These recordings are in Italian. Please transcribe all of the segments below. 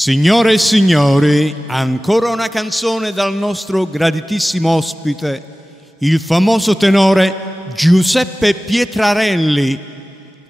Signore e signori, ancora una canzone dal nostro graditissimo ospite, il famoso tenore Giuseppe Pietrarelli,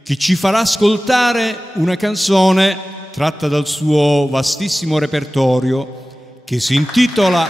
che ci farà ascoltare una canzone tratta dal suo vastissimo repertorio che si intitola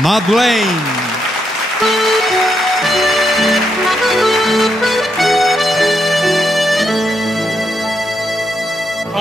Madeleine.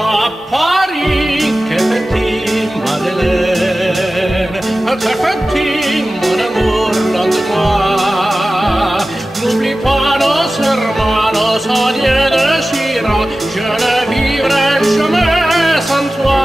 À Paris, que petit Madeleine, que petit mon amour, lendemain. N'oublie pas nos hermanos, alliés de Chira, je ne vivrai jamais sans toi.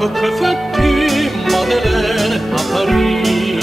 Que fais-tu, Madeleine, à Paris?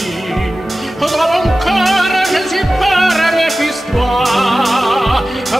Dans mon cœur, je suis peur, méfie-toi.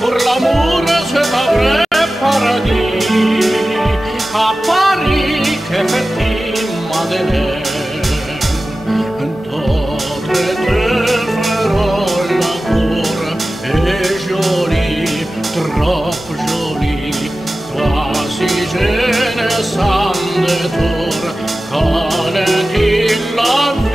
Pour l'amour, c'est un vrai Madeleine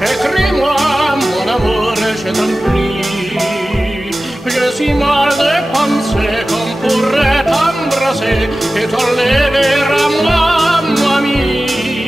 Écris-moi, mon amour, je t'en prie. T'embrasser et t'enlever à moi, mamie.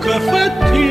Que fais-tu,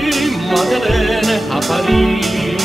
Madeleine, à Paris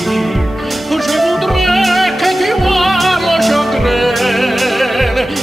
Je voudrais que tu vois mon chagrin,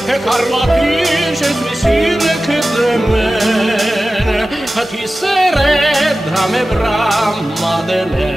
et car la fille, je suis sûr que demain tu serais dans mes bras, Madeleine.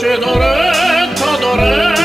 do re, do.